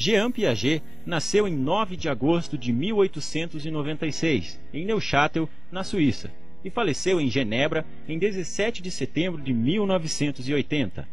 Jean Piaget nasceu em 9 de agosto de 1896, em Neuchâtel, na Suíça, e faleceu em Genebra em 17 de setembro de 1980.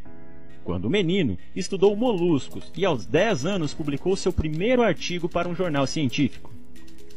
Quando menino, estudou moluscos e aos 10 anos publicou seu primeiro artigo para um jornal científico.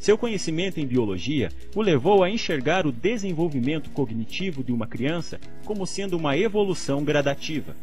Seu conhecimento em biologia o levou a enxergar o desenvolvimento cognitivo de uma criança como sendo uma evolução gradativa.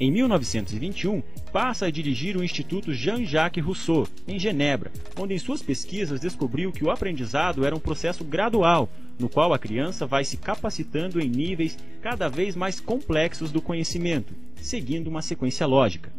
Em 1921, passa a dirigir o Instituto Jean-Jacques Rousseau, em Genebra, onde em suas pesquisas descobriu que o aprendizado era um processo gradual, no qual a criança vai se capacitando em níveis cada vez mais complexos do conhecimento, seguindo uma sequência lógica.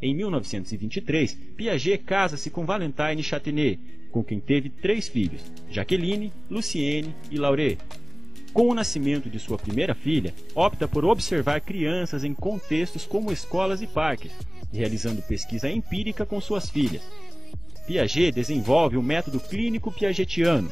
Em 1923, Piaget casa-se com Valentine Châtenay, com quem teve três filhos, Jaqueline, Lucienne e Lauré. Com o nascimento de sua primeira filha, opta por observar crianças em contextos como escolas e parques, realizando pesquisa empírica com suas filhas. Piaget desenvolve o método clínico piagetiano.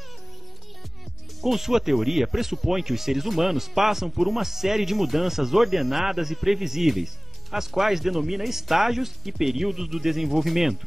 Com sua teoria, pressupõe que os seres humanos passam por uma série de mudanças ordenadas e previsíveis, as quais denomina estágios e períodos do desenvolvimento.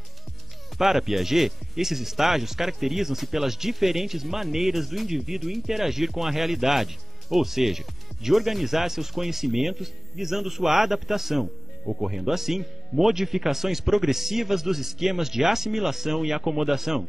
Para Piaget, esses estágios caracterizam-se pelas diferentes maneiras do indivíduo interagir com a realidade, ou seja, de organizar seus conhecimentos visando sua adaptação, ocorrendo assim modificações progressivas dos esquemas de assimilação e acomodação.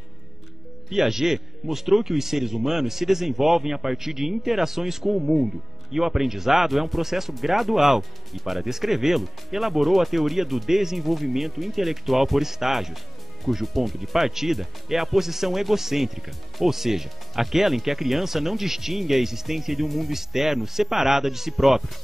Piaget mostrou que os seres humanos se desenvolvem a partir de interações com o mundo, e o aprendizado é um processo gradual, e para descrevê-lo, elaborou a teoria do desenvolvimento intelectual por estágios, cujo ponto de partida é a posição egocêntrica, ou seja, aquela em que a criança não distingue a existência de um mundo externo separada de si próprio.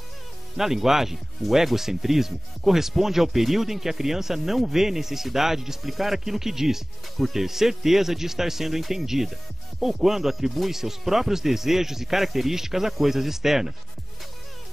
Na linguagem, o egocentrismo corresponde ao período em que a criança não vê necessidade de explicar aquilo que diz, por ter certeza de estar sendo entendida, ou quando atribui seus próprios desejos e características a coisas externas.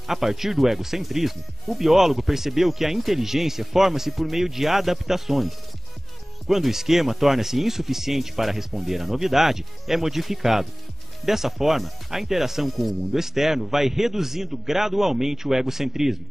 A partir do egocentrismo, o biólogo percebeu que a inteligência forma-se por meio de adaptações, quando o esquema torna-se insuficiente para responder à novidade, é modificado. Dessa forma, a interação com o mundo externo vai reduzindo gradualmente o egocentrismo.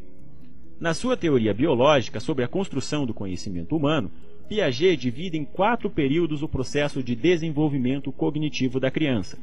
Na sua teoria biológica sobre a construção do conhecimento humano, Piaget divide em quatro períodos o processo de desenvolvimento cognitivo da criança.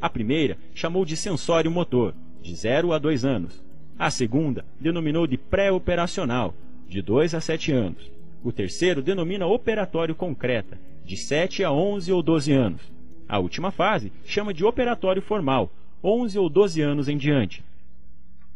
A primeira chamou de sensório motor, de 0 a 2 anos. A segunda denominou de pré-operacional, de 2 a 7 anos. O terceiro denomina operatório concreta, de 7 a 11 ou 12 anos. A última fase chama de operatório formal, 11 ou 12 anos em diante.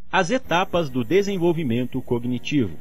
As etapas do desenvolvimento cognitivo.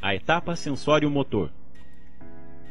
A etapa sensório-motor.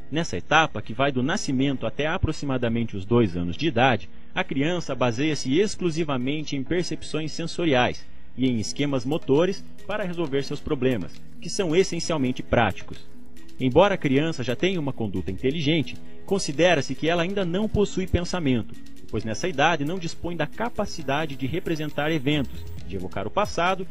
Nessa etapa, que vai do nascimento até aproximadamente os dois anos de idade, a criança baseia-se exclusivamente em percepções sensoriais e em esquemas motores para resolver seus problemas, que são essencialmente práticos. Embora a criança já tenha uma conduta inteligente, considera-se que ela ainda não possui pensamento, pois nessa idade não dispõe da capacidade de representar eventos, de evocar o passado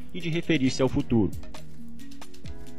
e de referir-se ao futuro.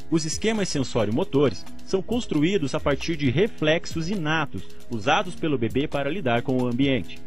Os esquemas sensório-motores são construídos a partir de reflexos inatos usados pelo bebê para lidar com o ambiente.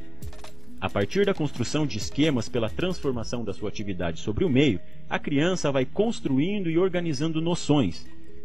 A partir da construção de esquemas pela transformação da sua atividade sobre o meio, a criança vai construindo e organizando noções,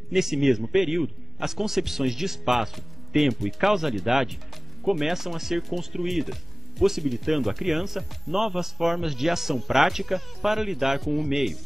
Nesse mesmo período, as concepções de espaço, tempo e causalidade começam a ser construídas, possibilitando à criança novas formas de ação prática para lidar com o meio.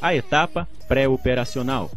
A etapa pré-operacional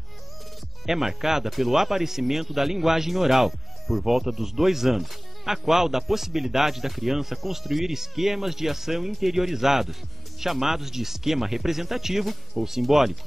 é marcada pelo aparecimento da linguagem oral, por volta dos dois anos, a qual dá possibilidade da criança construir esquemas de ação interiorizados, chamados de esquema representativo ou simbólico.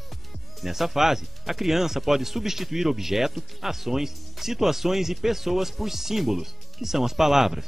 Nessa fase, a criança pode substituir objeto, ações, situações e pessoas por símbolos, que são as palavras.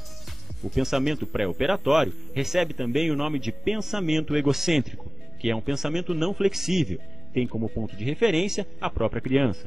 O pensamento pré-operatório recebe também o nome de pensamento egocêntrico, que é um pensamento não flexível, tem como ponto de referência a própria criança.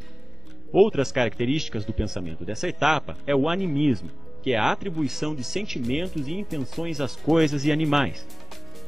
Outras características do pensamento dessa etapa é o animismo, que é a atribuição de sentimentos e intenções às coisas e animais,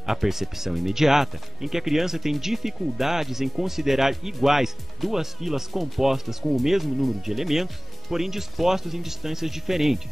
a percepção imediata, em que a criança tem dificuldades em considerar iguais duas filas compostas com o mesmo número de elementos, porém dispostos em distâncias diferentes.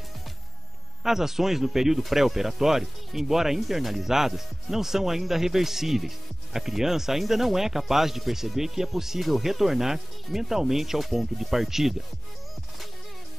As ações no período pré-operatório, embora internalizadas, não são ainda reversíveis, a criança ainda não é capaz de perceber que é possível retornar mentalmente ao ponto de partida.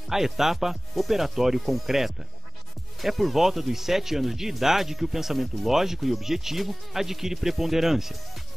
A etapa operatório concreta. É por volta dos 7 anos de idade que o pensamento lógico e objetivo adquire preponderância.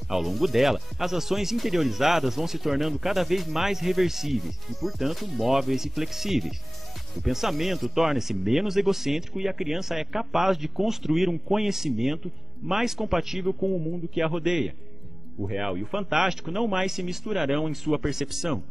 Ao longo dela, as ações interiorizadas vão se tornando cada vez mais reversíveis e, portanto, móveis e flexíveis. O pensamento torna-se menos egocêntrico e a criança é capaz de construir um conhecimento mais compatível com o mundo que a rodeia. O real e o fantástico não mais se misturarão em sua percepção.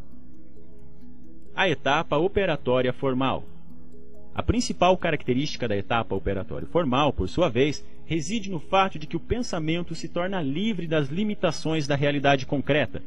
A etapa operatória formal. A principal característica da etapa operatória formal, por sua vez, reside no fato de que o pensamento se torna livre das limitações da realidade concreta.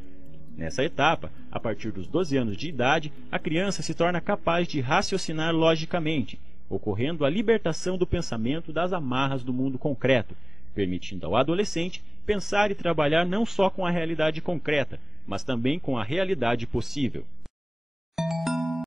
Nessa etapa, a partir dos 12 anos de idade, a criança se torna capaz de raciocinar logicamente, ocorrendo a libertação do pensamento das amarras do mundo concreto, permitindo ao adolescente pensar e trabalhar não só com a realidade concreta, mas também com a realidade possível.